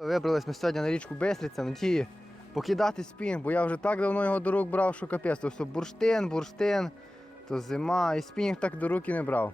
Вибрались ми сьогодні на річку Бестриця, на ті покидати спінг, бо я вже так давно його до рук брав, що капець, то бурштин, бурштин, то зима, і спінг так до руки не брав.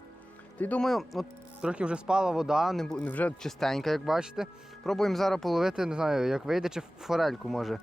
Та й думаю, от трохи вже спала вода, не, вже чистенька, як бачите. Пробуємо зараз половити, не знаю, як вийде, чи форельку може.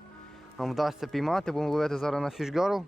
Нам вдасться піймати, будемо ловити зараз на Fish Girl.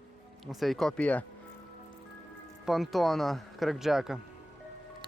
Це і копія пантона крекджека.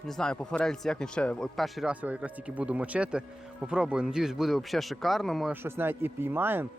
Не знаю, по форельці, як він ще перший раз його якраз тільки буду мочити. Попробую, надіюсь, буде взагалі шикарно, може щось навіть і піймаємо.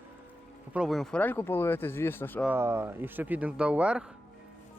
Попробуємо форельку половити, звісно ж, а, і ще підемо туди вверх.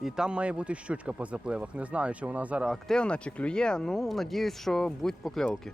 І там має бути щучка по запливах. Не знаю, чи вона зараз активна, чи клює. Ну, надіюсь, що будуть покльовки.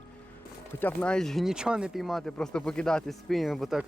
Хоча б навіть нічого не піймати, просто покидати спінінг, бо так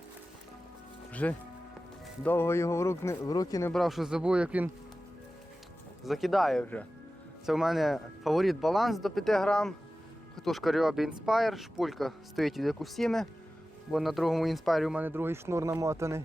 вже довго його в, руки не брав, що забув, як він закидає вже. Це у мене фаворит баланс до 5 грам. Катушка Ryobi Inspire, шпулька стоїть від Якусіми, бо на другому інспайрі у мене другий шнур намотаний.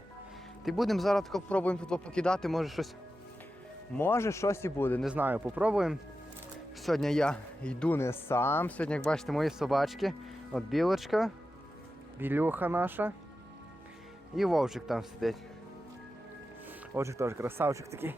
Ти будемо зараз тако пробуємо тут покидати, може щось. Може щось і буде, не знаю, попробуємо. Сьогодні я йду не сам. Сьогодні, як бачите, мої собачки. От білочка, білюха наша. І вовчик там сидить. Вовчик теж красавчик такий.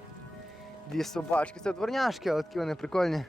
Дві собачки. Це дворняшки, але такі вони прикольні.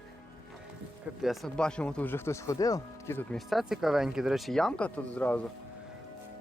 Капець, от бачимо, тут вже хтось ходив. Такі тут місця цікавенькі, до речі, ямка тут зразу.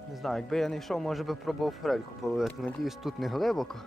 Не знаю, якби я не йшов, може би пробував форельку половити. Надіюсь, тут не глибоко,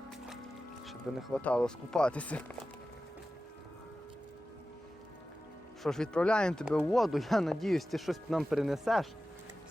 щоб не хватало скупатися. Що ж, відправляємо тебе у воду, я надіюсь, ти щось нам принесеш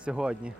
сьогодні.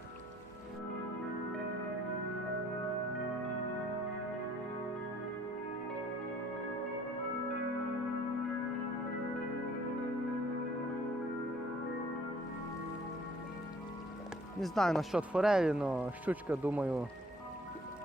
Знаю насчет форелі, але щучка, думаю,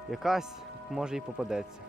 якась може і попадеться.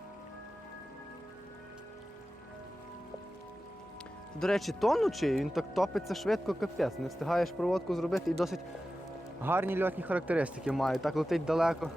До речі, тонучий, він так топиться швидко, капець. Не встигаєш проводку зробити і досить гарні льотні характеристики має. Так летить далеко.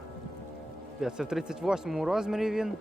Це в 38 розмірі він.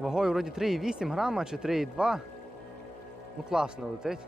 Вагою вроді 3,8 грама чи 3,2. Ну класно летить.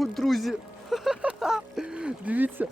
Фу, друзі! Дивіться.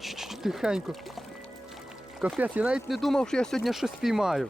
Чш-чш, Тихенько. Капець, я навіть не думав, що я сьогодні щось піймаю.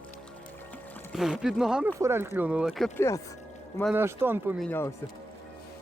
Під ногами форель клюнула, капець. У мене аж тон помінявся.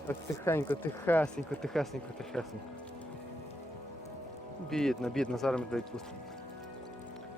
Так тихенько, тихесенько, тихесенько, тихесенько. Бідно, бідно, зараз ми дають пустимо.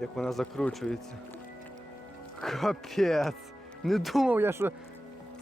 Як вона закручується. Капець. Не думав я, що.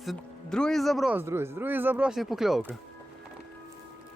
Це другий заброс, друзі, другий заброс і покльовка.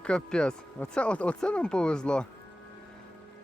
Капець. Оце, от, оце нам повезло.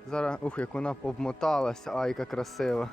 Зараз, ух, як вона обмоталася, ай, яка красива.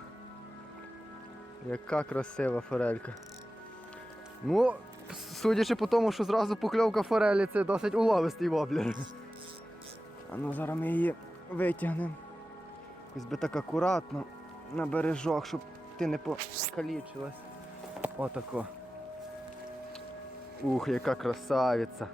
Яка красива форелька. Ну, судячи по тому, що зразу покльовка форелі, це досить уловистий воблер. А ну зараз ми її витягнемо. Якось би так акуратно на бережок, щоб ти не покалічилась. Отако. Ух, яка красавиця.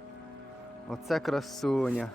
Оце красуня.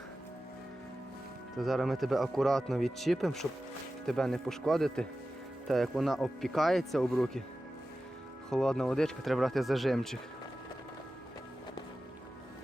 То зараз ми тебе акуратно відчіпимо, щоб тебе не пошкодити. Та як вона обпікається об руки, холодна водичка, треба брати зажимчик.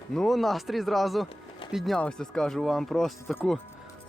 Ну, настрій зразу піднявся, скажу вам. Просто таку,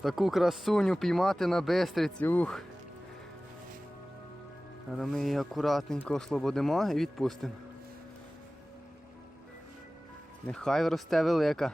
таку красуню піймати на бистриці. Ух. Зараз ми її акуратненько освободимо і відпустимо. Нехай росте велика.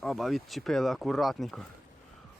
Оба відчепили акуратненько.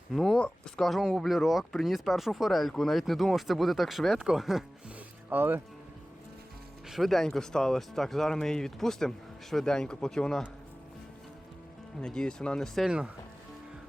Ну, скажемо, воблерок приніс першу форельку. Навіть не думав, що це буде так швидко. Але швиденько сталося. Так, зараз ми її відпустимо швиденько, поки вона. Надіюсь, вона не сильно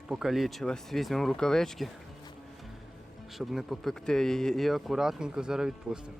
покалічилась. Візьмемо рукавички, щоб не попекти її. І акуратненько зараз відпустимо.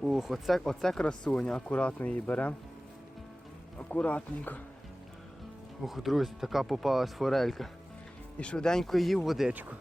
Ух, оце, оце красуня, акуратно її беремо. Акуратненько. Ух, друзі, така попалась форелька. І швиденько її в водичку.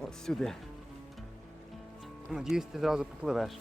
Ось сюди. Надіюсь, ти зразу попливеш.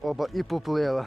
Оба і поплила.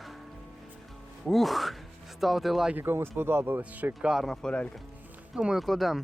Ух! Ставте лайки, кому сподобалось. Шикарна форелька. Думаю, кладемо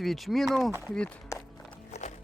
Twitch міну від,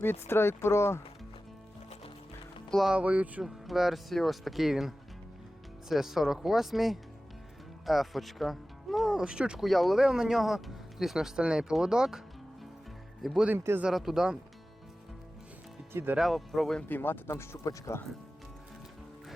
від Strike Pro. плаваючу версію. Ось такий він. Це 48-й. Ефочка. Ну, щучку я вловив на нього. Звісно ж, стальний поводок. І будемо йти зараз туди. Під ті дерева спробуємо піймати там щупачка.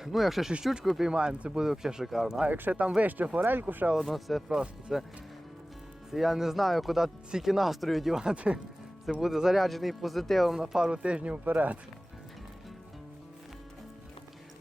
Ну, якщо ще щучку піймаємо, це буде взагалі шикарно. А якщо там вище форельку ще одну, це просто це. Це я не знаю, куди стільки настрою дівати. Це буде заряджений позитивом на пару тижнів вперед.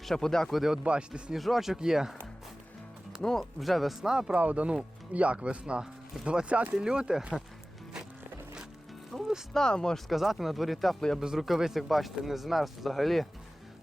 Ще подекуди, от бачите, сніжочок є. Ну, вже весна, правда, ну як весна? 20 люте. Ну, весна, можеш сказати, на дворі тепло, я без рукавиць, як бачите, не змерз взагалі.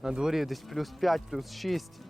На дворі десь плюс 5, плюс 6.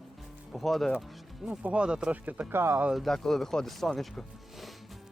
Погода, ну, погода трошки така, але деколи виходить сонечко.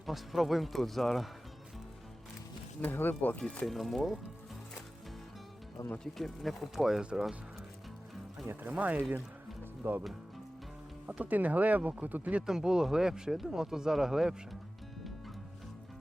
Ось спробуємо тут зараз. Не глибокий цей намул. А ну тільки не по пояс зразу. Ні, тримає він. Добре. А тут і не глибоко, тут літом було глибше. Я думав, тут зараз глибше.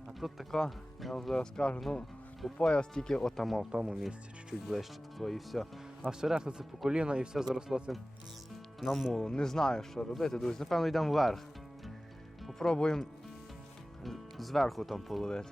А тут така, я вам зараз скажу, ну, по пояс тільки отамо, в тому місці, чуть-чуть ближче такого і все. А все решта це по коліна і все заросло цим намулом. Не знаю, що робити, друзі. Напевно, йдемо вверх. Попробуємо зверху там половити.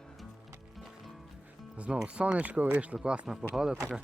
Знову сонечко вийшло, класна погода така.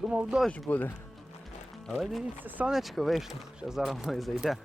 Думав, дощ буде. Але дивіться, сонечко вийшло, ще зараз воно і зайде.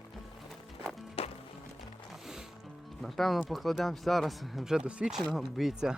Напевно, покладемо зараз вже досвідченого бійця.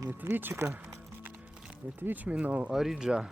Не твічика, не твічміну, а ріджа.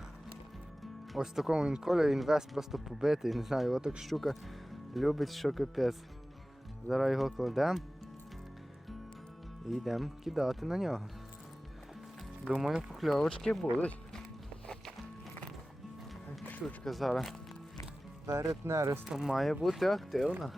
Ось в такому він кольорі, він весь просто побитий. Не знаю, отак щука любить, що капець. Зараз його кладемо і йдемо кидати на нього. Думаю, покльовочки будуть. Щучка зараз перед нерестом має бути активна.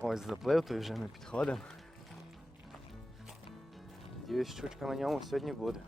Ось заплив, то вже ми підходимо. Надіюсь, щучка на ньому сьогодні буде.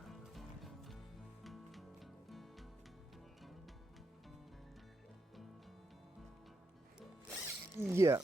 Є.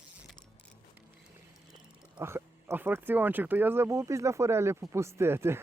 А, а фракціончик, то я забув після форелі попустити.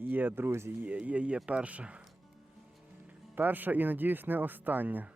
Є, друзі, є, є, є перша. Перша і надіюсь не остання.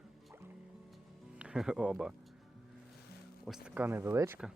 Оба. Ось така невеличка.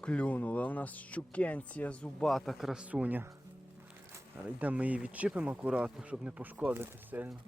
Клюнула у нас щукенція зубата красуня. Йдемо ми її відчіпимо акуратно, щоб не пошкодити сильно.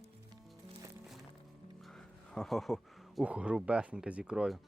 Ух, грубесенька з ікрою.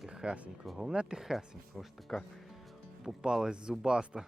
Тихесенько. Головне тихесенько. Ось така попалась зубаста.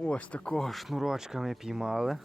Ось такого шнурочка ми піймали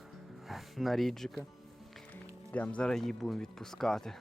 на ріджика. Йдемо, зараз її будемо відпускати.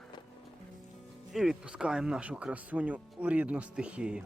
І відпускаємо нашу красуню у рідну стихію.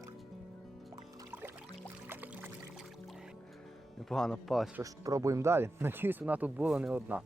Непогано попалась, що спробуємо далі. Надіюсь, вона тут була не одна.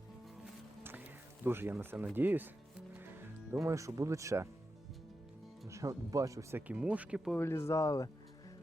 Дуже я на це надіюсь. Думаю, що будуть ще. Бачу, всякі мушки повилізали,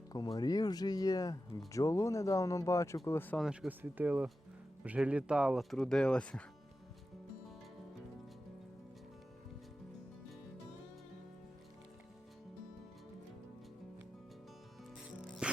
комарі вже є, бджолу недавно бачу, коли сонечко світило, вже літала, трудилася.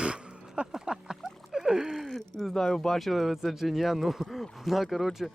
Не знаю, бачили ви це чи ні, ну вона, коротше,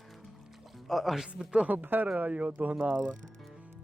аж з того берега його догнала.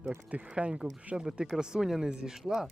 Так тихенько, ще би ти красуня не зійшла.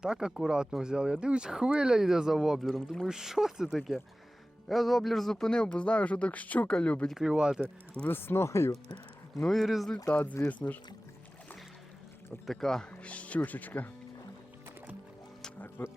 Так акуратно взяли. Я дивлюсь, хвиля йде за воблером. Думаю, що це таке? Я воблер зупинив, бо знаю, що так щука любить клювати весною. Ну і результат, звісно ж. От така щучечка. Так,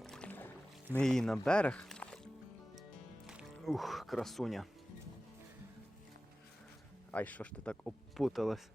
ми її на берег. Ух, красуня. Ай, що ж ти так опуталась?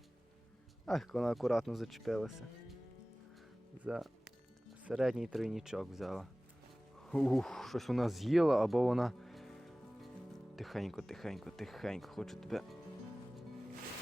Ах, вона акуратно зачепилася. За середній тройнічок взяла. Ух, щось вона з'їла, або вона. Тихенько, тихенько, тихенько. Хочу тебе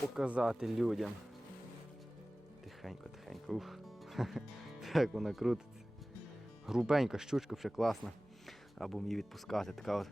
показати людям. Тихенько, тихенько. Ух. Так вона крутиться. Грубенька щучка вже класна. Або її відпускати. Така от.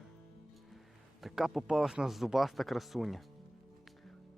Така попалась на зубаста красуня.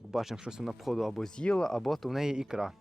Бачимо, щось вона походу або з'їла, або то в неї ікра.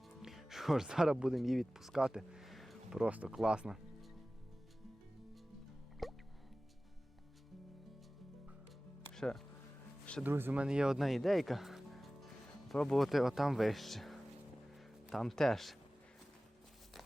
Що ж, зараз будемо її відпускати. Просто класно. Ще, друзі, у мене є одна ідейка. Пробувати отам вище. Там теж.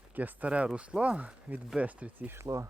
Таке старе русло від Бистриці йшло.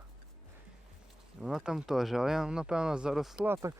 Воно там теж, але я, напевно заросла так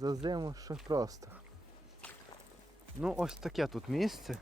за зиму, що просто. Ну ось таке тут місце.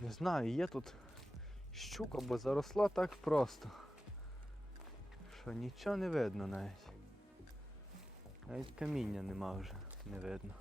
Не знаю, є тут щука, бо заросла так просто. Що нічого не видно навіть. Навіть каміння нема вже, не видно.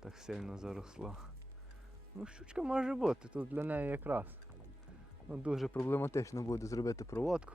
Так сильно заросло. Ну, щучка може бути, тут для неї якраз. Ну, дуже проблематично буде зробити проводку.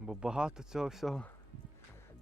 Бо багато цього всього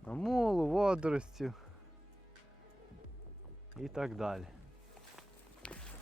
намулу, водоростів і так далі.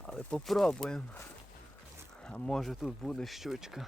Але попробуємо. А може тут буде щучка.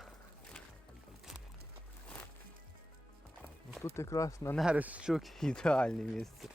Ну, Тут якраз на нерест щуки ідеальне місце.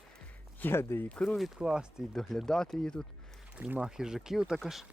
Є де ікру відкласти, і доглядати її тут. Нема хижаків також.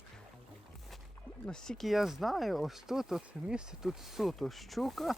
Наскільки я знаю, ось тут от місце тут суто щука,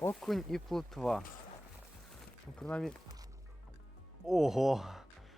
окунь і плотва. Ну, принаймні. Ого!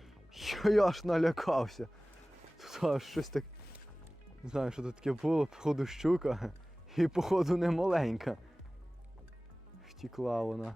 Я аж налякався. Тут аж щось так. Не знаю, що тут таке було, походу щука. І походу не маленька. Втікла вона.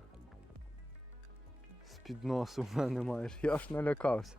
З-під носу в мене маєш. Я аж налякався.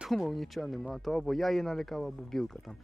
Думав, нічого нема, то або я її налякав, або білка там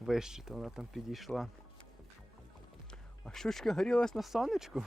вище, то вона там підійшла. А щучка горілась на сонечку.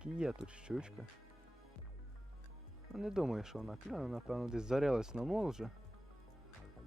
Скільки є тут щучка. Ну, не думаю, що вона клюне, напевно, десь зарилась на мол вже.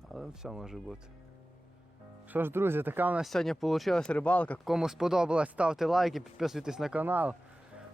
Але все може бути. Що ж, друзі, така у нас сьогодні вийшла рибалка. Кому сподобалось, ставте лайки, підписуйтесь на канал.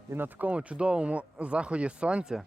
І на такому чудовому заході сонця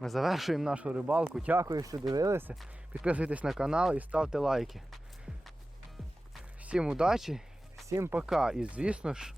ми завершуємо нашу рибалку. Дякую, що дивилися. Підписуйтесь на канал і ставте лайки. Всім удачі, всім пока. І звісно ж,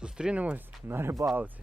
зустрінемось на рибалці.